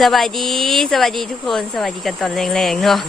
สบายดีสบายดีทุกคนสบายดีกันตอนแรงๆเนาะ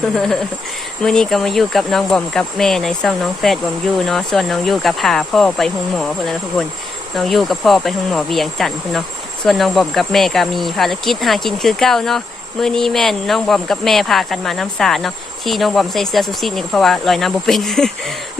มื้อนี้ก็มาอยู่กับน้องบอมกับแม่ในซ่องน้องแฟดบอมอยู่เนาะส่วนน้องอยู่กับพาพ่อไปห้องหมอพุ่นแล้วทุกคน น้องอยู่กับพ่อไปห้องหมอเวียงจันทน์พุ่นเนาะส่วนน้องบอมกับแม่ก็มีภารกิจหากินคือเก้าเนาะมื้อนี้แม่นน้องบอมกับแม่พากันมาน้ำสาดเนาะที่น้องบอมใส่เสื้อซูซี่นี่ก็เพราะว่าลอยน้ำบ่เป็น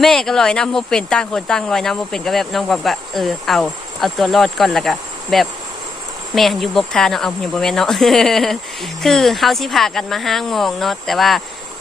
แม่ก็ลอยน้ำบ่เป็นตั้งคนตั้งลอยน้ำบ่เป็นก็แบบน้องบอมก็เออเอาเอาตัวรอดก่อนแล้วก็แบบ แม่อยู่บกทาเนาะเอาอยู่บ่แม่นเนาะ คือเฮาสิพากันมาห้างมองเนาะแต่ว่า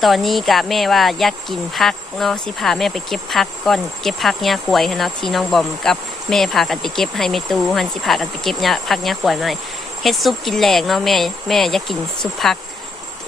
ตอนนี้กะแม่ว่าอยากกินผักเนาะสิพาแม่ไปเก็บผักก่อนเก็บผักหญ้าขวยเนาะที่น้องบอมกับแม่พากันไปเก็บให้เมตูหันสิพากันไปเก็บหญ้าผักหญ้าขวยมาให้เฮ็ดซุปกินแรงเนาะแม่แม่อยากกินซุปผัก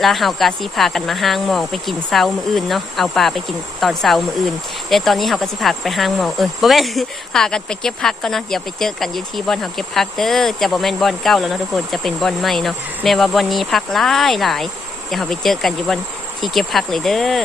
แล้วเฮากะสิพากันมาห้างมองไปกินเซามืออื่นเนาะเอาปลาไปกินตอนเซามืออื่นแต่ตอนนี้เฮาก็สิพาไปห้างมองเอ้ยบ่แม่นพากันไปเก็บผักก็เนาะเดี๋ยวไปเจอกันอยู่ที่บ่อนเฮาเก็บผักเด้อจะบ่แม่นบ่อนเก่าแล้วเนาะทุกคนจะเป็นบ่อนใหม่เนาะแม่ว่าบ่อนนี้ผักหลายหลายเดี๋ยวเฮาไปเจอกันอยู่บ่อนที่เก็บผักเลยเด้อ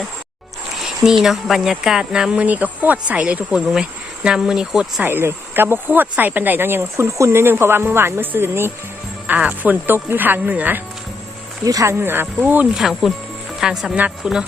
นี่เนาะบรรยากาศน้ำมื้อนี้ก็โคตรใสเลยทุกคนรู้ไหมน้ำมื้อนี้โคตรใสเลยก็บ่โคตรใสปานใดเนาะยังคุ้นๆนิดนึงเพราะว่าเมื่อวานเมื่อซืนนี่อ่าฝนตกอยู่ทางเหนือ อยู่ทางเหนือพูนทางคุณทางสำนักคุณเนาะ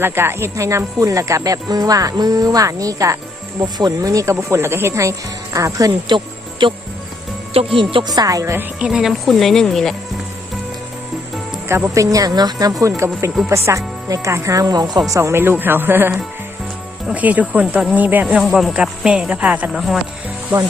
แล้วก็เฮ็ดให้น้ำคุณแล้วก็แบบมือหวามือหวานนี่ก็บฝนมือนี่ก็บฝนแล้วก็เฮ็ดให้อ่าเพิ่นจกจกจกหินจกทรายเลยเฮ็ดให้น้ำคุณน้อยหนึ่งนี่แหละก็บ่เป็นอย่างเนาะน้ำคุณก็บ่เป็นอุปสรรคในการห้ามมองของสองแม่ลูกเฮาโอเคทุกคนตอนนี้แบบน้องบอมกับแม่ก็พากันมาฮอดบอน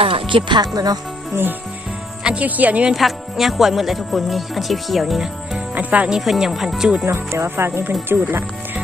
อ่าเก็บผักแล้วเนาะนี่ อันเขียวๆนี่เป็นผักหญ้าขวายหมดเลยทุกคนนี่ อันเขียวๆนี่นะ อันฝากนี่เพิ่นยังพันจูดเนาะ แต่ว่าฝากนี่เพิ่นจูดละ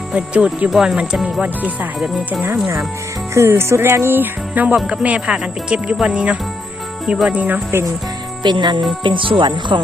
เพิ่นจูดอยู่บอนมันจะมีบอนขี้สายแบบนี้จะงามงาม คือสุดแล้วนี่น้องบอมกับแม่พากันไปเก็บอยู่บอนนี้เนาะอยู่บอนนี้เนาะ เป็นเป็นอันเป็นสวนของ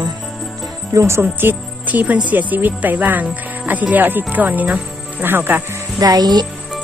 ลุงสมจิตที่เพิ่นเสียชีวิตไปบ้างอาทิตย์แล้วอาทิตย์ก่อนนี่เนาะ แล้วเฮาก็ได้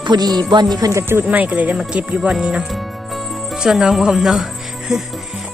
พอดีบอนนี้เพิ่นกระจูดใหม่ก็เลยได้มาเก็บอยู่บอนนี้เนาะส่วนน้องบอมเนาะ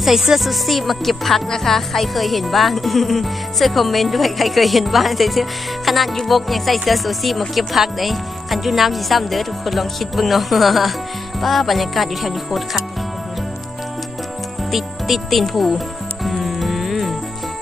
ใส่เสื้อซูซี่มาเก็บพักนะคะ ใครเคยเห็นบ้างเสื้อคอมเมนต์ด้วยใครเคยเห็นบ้างใส่เสื้อขนาดยูบกยังใส่เสื้อซูซี่มาเก็บพักได้คันยูน้ำสีซ้ำเด้อทุกคนลองคิดบิ่งเนาะป้าบรรยากาศอยู่แถวนี้โคตรคักติดติดตีนผูม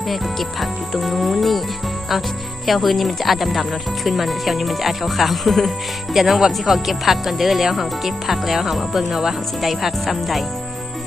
แม่ก็เก็บผักอยู่ตรงนู้นนี่เอาแถวพื้นนี่มันจะอาดำๆเนาะขึ้นมาแถวนี้มันจะอาขาวๆเดี๋ยวน้องบอมสิขอเก็บผักก่อนเด้อแล้วเขาเก็บผักแล้วเขามาเบิ่งเนาะว่าเขาสิได้ผักซ้ำใด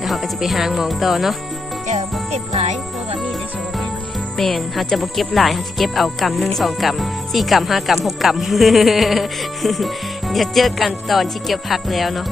แล้วเขาก็จะไปหางมองต่อเนาะเจอบ่เก็บหลายเพราะว่ามีแต่โซแม่นแมนเขาจะบ่เก็บหลายเขาจะเก็บเอากำหนึ่งสองกำสี่กำห้ากำหกกำเดี๋ยวเจอกันตอนที่เก็บพักแล้วเนาะ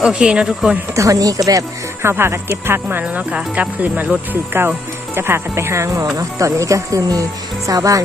โอเคเนาะทุกคนตอนนี้ก็แบบเราพากันเก็บพักมาแล้วเนาะค่ะกลับคืนมารถคือเก่าจะพากันไปห้างหมอเนาะตอนนี้ก็คือมีชาวบ้าน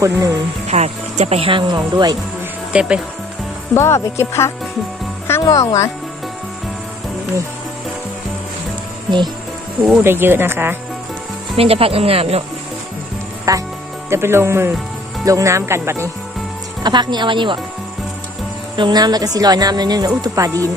คนหนึ่งพาจะไปห้างมองด้วย แต่ไปบ่ไปเก็บพักห้างมองวะนี่ นี่อู้ได้เยอะนะคะแม่นจะพักงามๆเนาะไปเดี๋ยวไปลงมือลงน้ำกันบัดนี้เอาพักนี้เอาไว้นี่บ่ลงน้ำแล้วก็สิลอยน้ำนิดนึงนะอู้ตัวปลาดีน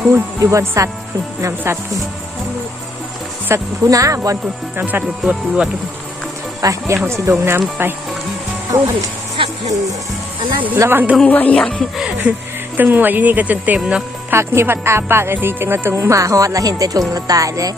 พูนอยู่บนสัตว์พูนน้ำสัตว์พูนสัตว์พูนนะบนพูนน้ำสัตว์หลุดรวดรวดพูนไปเดี๋ยวเราสิลงน้ำไปโอ้ยชักหันอันนั้นดิระวังตัวงัวยังตัวงัวอยู่นี่ก็จนเต็มเนาะ พักนี่พัดอาปากไอ้สิจังเราตัวหมาฮอดแล้วเห็นแต่ถุงเราตายเลย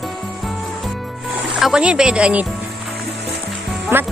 เอาก้อนหินไปเอ็ดเอ้ยนี่มัด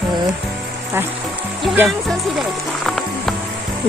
เออไปยี่เดี๋ยวห้างซื้อสิเด็ก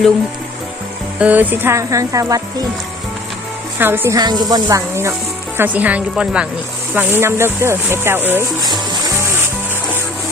ลุม เออสิทางห้างทาวัดพี่เฮาสิห้างอยู่บนวังนี่เนาะเฮาสิห้างอยู่บนวังนี่วังนี่นำเลิกเด้อแม่เจ้าเอ้ย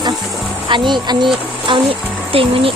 อะอันนี้อันนี้เอานี่ติงไว้นี่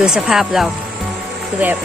ดูสภาพเรา คือแบบ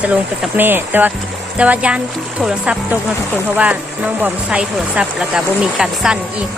จะลงไปกับแม่ แต่ว่าแต่ว่าย่านโทรศัพท์ตกเนาะทุกคนเพราะว่าน้องบอมใช้โทรศัพท์แล้วก็บ่มีการสั้นอีก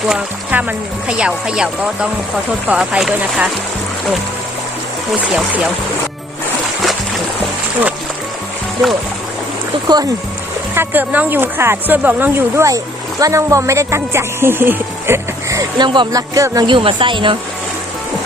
กลัวถ้ามันเขย่าเขย่าก็ต้องขอโทษขออภัยด้วยนะคะโอ้โหเสียวเสียวดูดูทุกคนถ้าเกิดน้องอยู่ขาดช่วยบอกน้องอยู่ด้วย ว่าน้องบอมไม่ได้ตั้งใจ น้องบอมรักเกิบน้องอยู่มาใส่เนาะ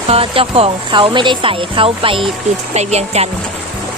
เพราะเจ้าของเขาไม่ได้ใส่เขาไปคือไปเวียงจันทร์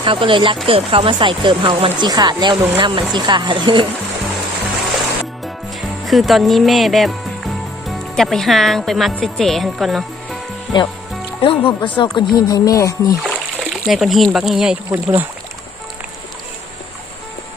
เขาก็เลยลักเกิบเขามาใส่เกิบเฮามันสีขาดแล้วลงน้ำมันสีขาดคือตอนนี้แม่แบบจะไปห้างไปมัดเสเจหันก่อนเนาะเดี๋ยวน้องผมก็ซอกก้อนหินให้แม่นี่ในก้อนหินบักใหญ่ๆทุกคนพูดเนาะ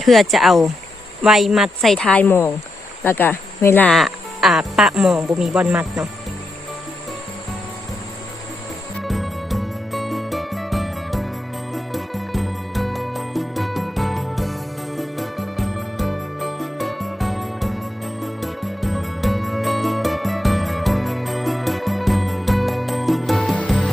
เพื่อจะเอาไว้มัดใส่ท้ายหมอง แล้วก็เวลาอาบปะหมองบ่มีบอนมัดเนาะ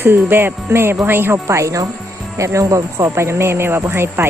คือแบบแม่บ่ให้เฮาไปเนาะแบบน้องบอมขอไปนะแม่แม่ว่าบ่ให้ไป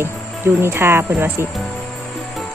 อยู่นิทาเพิ่นว่าสิ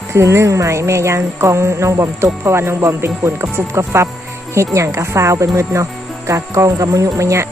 คือนึ่งหมายแม่ย่านกองน้องบอมตกเพราะว่าน้องบอมเป็นคนกระฟุบกระฟับเฮ็ดหยังกะฟาวไปหมืดเนาะกะกองกะมะยุมะยะ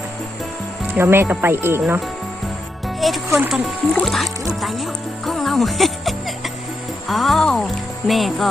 แล้วแม่ก็ไปเองเนาะเอ้ทุกคนตอนอู้ตายอู้ตายแล้วกล้องเราอ้าวแม่ก็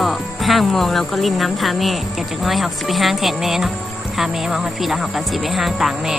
ห้างมองเราก็ลิ้นน้ำทาแม่จะจากน้อยเฮาสิไปห้างแทนแม่เนาะทาแม่มาฮอดพี่แล้วเฮาก็สิไปห้างต่างแม่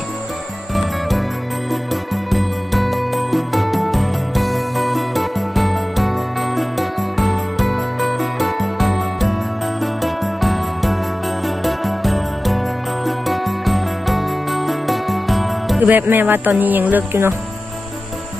คือแบบแม่ว่าตอนนี้ยังเลิกอยู่เนาะ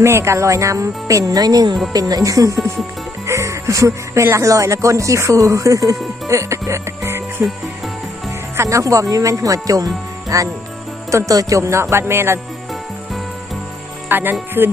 แม่ก็ลอยน้ำเป็นน้อยหนึ่งบ่เป็นน้อยหนึ่งเวลาลอยแล้วก้นขี้ฟูขันน้องบอมนี่มันหัวจม อันต้นโตจมเนาะบัดแม่ละอันนั้นขึ้น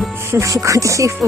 ก้นขี้ฟู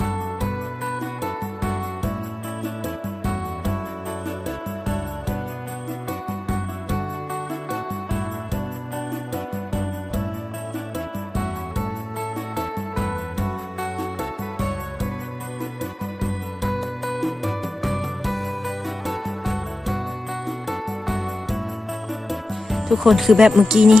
ทุกคนคือแบบเมื่อกี้นี่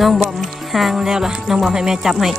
น้องบอมห่างแล้วล่ะ น้องบอมให้แม่จับให้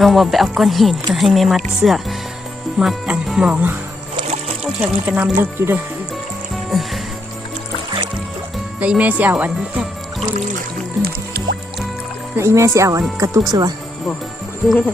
น้องบอมไปเอาก้อนหินมาให้แม่มัดเสื้อ มัดอันหมองโอ้แถวนี้ก็น้ำลึกอยู่เด้อเออแล้วอีแม่สิเอาอันจับคนแล้วอีแม่สิเอาอันกระตุกสิวะบอก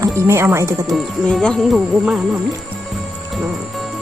อันอีแม่เอามาไอ้แต่กระตุกแม่จะให้หนูกูมาหน่อยมา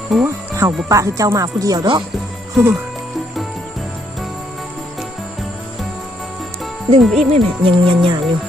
โอ้เห่าบุปะคือเจ้ามาผู้เดียวดอก ดึงไปอีกไหมแม่ยังยันยานๆอยู่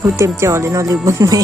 พูเต็มจอเลยนาะลืมเบิ่งแม่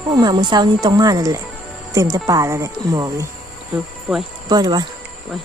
โอ้มาเมื่อเช้านี้ต้องมานั่นแหละ เต็มแต่ป่าแล้วแหละหมองนี่เอาปล่อยปล่อยเดี๋ยวะปล่อย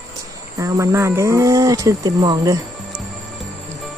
เอามันมาเด้อถึกเต็มหมองเด้อ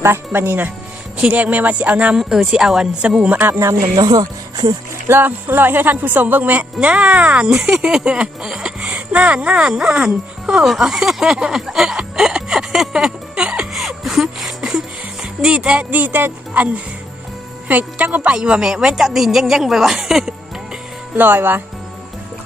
ไป บันนี้นะ ทีแรกแม่ว่าสิเอาน้ำเออสิเอาอันสบู่มาอาบน้ำน้ำเนาะลองลอยให้ท่านผู้ชมเบิ่งแม่น่านน่านน่านน่านโอ้ดีแต่ดีแต่อันเฮ้ยเจ้าก็ไปอยู่ว่ะแม่แม่เจ้าดินยังยังไปวะลอยวะ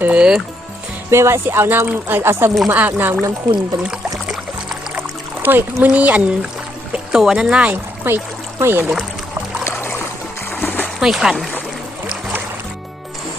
เออแม่ว่าสิเอาน้ำเออเอาสบู่มาอาบน้ำน้ำคุณปะนี่ห้ยมื้อนี้อันตัวนั่นไล่ห้ย ห้อยอันดียวห้อยขัน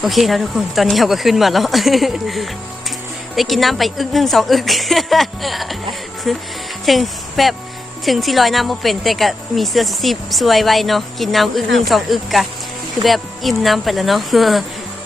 โอเคแล้วทุกคน ตอนนี้เราก็ขึ้นมาแล้ว ได้กินน้ำไปอึกหนึ่งสองอึก ถึงแบบถึงที่ลอยน้ำมาเป็น แต่ก็มีเสื้อสีสวยไว้เนาะ กินน้ำอึกหนึ่งสองอึกกะ คือแบบอิ่มน้ำไปแล้วเนาะ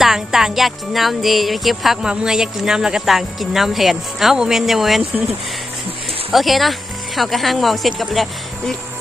ต่างต่างอยากกินน้ำเดไปเก็บพักมาเมื่ออยากกินน้ำแล้วก็ต่างกินน้ำแทน เอ้าโมเมนต์เดโมเมนต์ โอเคเนาะ เราก็ห้างมองเสร็จกับแล้ว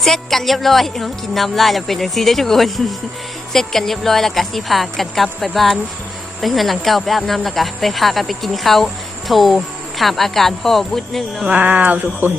เสร็จกันเรียบร้อยน้องกินน้ำลายแล้วเป็นอย่างซีได้ทุกคนเสร็จกันเรียบร้อยแล้วก็สิพากันกลับไปบ้านไปเงินหลังเก่าไปอาบน้ำแล้วก็ไปพากันไปกินข้าวโทรถามอาการพ่อบุดนึงเนาะว้าวทุกคน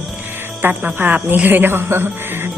ตัดมาภาพนี้เลยเนาะ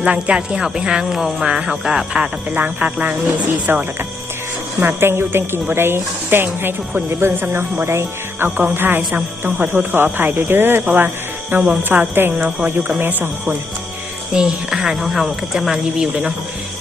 หลังจากที่เราไปห้างมองมาเราก็พากันไปล้างพักล้างมีซีซอแล้วก็มาแต่งอยู่แต่งกินบ่ได้แต่งให้ทุกคนได้เบิ่งซ้ำเนาะบ่ได้เอากองถ่ายซ้ำต้องขอโทษขออภัยด้วยเด้อเพราะว่า น้องบอมฟาวแต่งเนาะเพออยู่กับแม่สองคน นี่อาหารของเราก็จะมารีวิวเลยเนาะ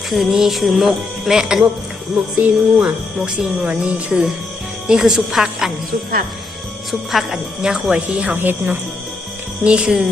คือนี่คือมกแม่อันมกมกซีนงัวมกซีนัวนี่คือ นี่คือซุปผักอันซุปผักซุปผักอันยาขวยที่เฮาเฮ็ดเนาะนี่คือ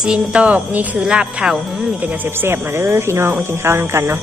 ซีนตอกนี่คือลาบเทาหืมมีแต่อย่างแซ่บๆมาเด้อพี่น้องมากินข้าวนำกันเนาะ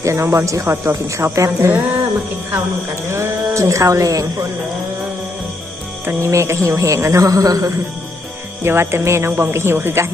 เดี๋ยวน้องบอมสิขอตัวกินข้าวแป๊บนึเด้งอมากินข้าวนึงกันเด้อกินข้าวแรงทุกคนเด้อตอนนี้แม่ก็หิวแหงแล้วเนาะ เดี๋ยวว่าแต่แม่น้องบอมก็หิวคือกัน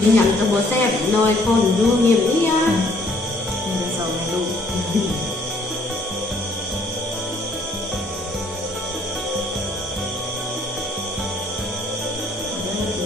กินหยังกระบัวแซ่บน้อยคนอยู่เงียบเงียบมีแต่สองแม่ลูก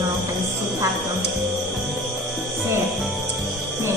น้องอันซุปผักเนาะแซ่บแม่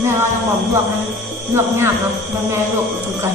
แม่ว่าน้องบอมลวกให้ลวกงามเนาะแม่ลวกถูกกัน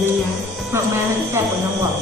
นี่นะหากแม่แซ่บกว่าน้องบอม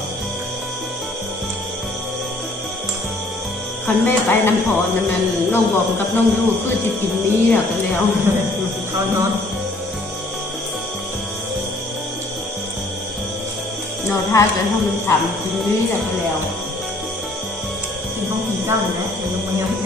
คันแม่ไปน้ำพอนั่นนั่นน้องบอกกับน้องยู่คือจะกินนี้แล้วกันแล้วเขานอนนอนท่ากันถ้ามันถามกินนี้แล้วกันแล้วกินต้องกินเจ้าอยู่แล้วเดี๋ยวลงมายังไง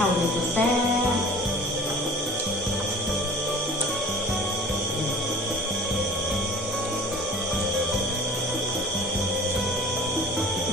เท่าเลยจะแซ่บ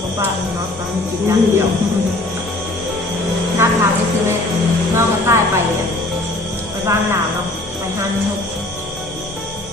บอกว่าเนาะตอนกินอย่างเดียวหน้าทางนี่คือแม่นองก็ใต้ไปอะไปบ้านหลานเนาะไปฮันทุก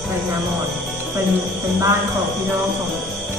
ไปนามอดเป็นเป็นบ้านของพี่น้องของ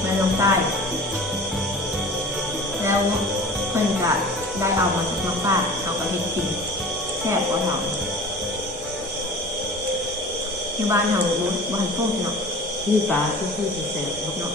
แม่น้องใต้ แล้วเพื่อนก็ได้เอามาจากน้องป้า แซ่บกว่าเราที่บ้านเราบ้านพวกเนาะนี่ปลาที่คือจะแซ่บครับเนาะ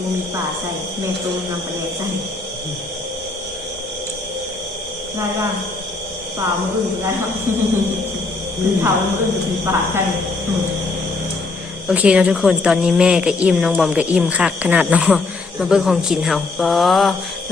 มันมีป่าใส่แม่ตูมนำไปเลยใส่ได้บ้างป่ามันอื่นได้ครับคือเท้ามันอื่นจะมีป่าใส่โอเคนะทุกคนตอนนี้แม่ก็อิ่มน้องบอมก็อิ่มคักขนาดเนาะมาเบิ่งของกินเฮาก็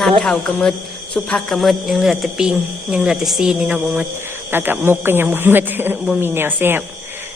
ลาบเท่ากระมืด สุพักกระมดยังเหลือแต่ปิงยังเหลือแต่ซีนนี่เนาะบ่มดแล้วก็มกก็ยังบ่มดบ่มีแนวแซ่บ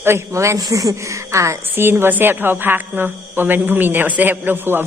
เอ้ยบ่แม่นอ่า ซีนบ่แซ่บทอพักเนาะบ่แม่นบ่มีแนวแซ่บรวมรวม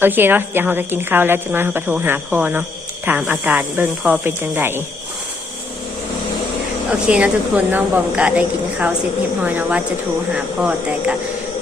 โอเคเนาะเดี๋ยวเราจะกินข้าวแล้วจังน้อยเราก็โทรหาพ่อเนาะถามอาการเบิ่งพ่อเป็นจังไดโอเคนะทุกคนน้องบอมก็ได้กินข้าวเสร็จเรียบร้อยนะว่าจะโทรหาพ่อแต่ก็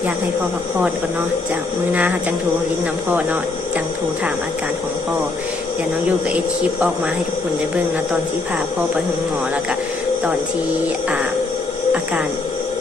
อยากให้พ่อพักผ่อนก่อนเนาะจากมือหน้าจังทรลิ้นน้ำพ่อเนาะจังทรถามอาการของพ่อเดี๋ยวน้องยูกับเอดคลิปออกมาให้ทุกคนได้เบิ่งนะตอนที่พาพ่อไปหาหมอแล้วก็ตอนที่อ่าอาการ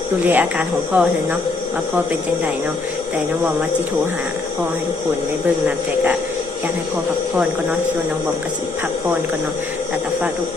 ดูแลอาการของพ่อเลยเนาะว่าพ่อเป็นจังไดเนาะแต่น้องบอมว่าจิโทรหาพ่อให้ทุกคนได้เบิ่งนำแต่ก็อยากให้พ่อพักผ่อนก่อนเนาะส่วนน้องบอมก็สิพักผ่อนก่อนเนาะแล้วก็ฝากทุก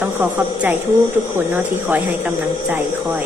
ต้องขอขอบใจทุกทุกคนเนาะที่คอยให้กำลังใจคอย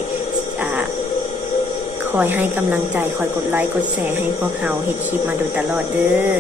คอยให้กำลังใจคอยกดไลค์กดแชร์ให้พวกเราเห็นคลิปมาโดยตลอดเด้อ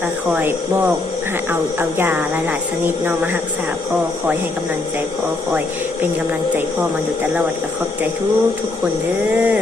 ก็คอยบอกให้เอาเอายาหลายๆชนิดเนาะมารักษาพ่อคอยให้กำลังใจพ่อคอยเป็นกำลังใจพ่อมาโดยตลอดก็ขอบใจทุกทุกคนเด้อ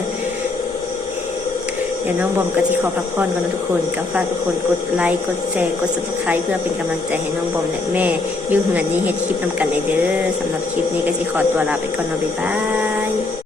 เดี๋ยวน้องบอมก็ที่ขอพักผ่อนกันนะทุกคนก็ฝากทุกคนกดไลค์กดแชร์กด subscribe เพื่อเป็นกำลังใจให้น้องบอมและแม่ อยุ่เหือนนี้เห็นคลิปนำกันเลยเด้อสำหรับคลิปนี้ก็สิขอตัวลาไปก่อนเนาะบ๊ายบาย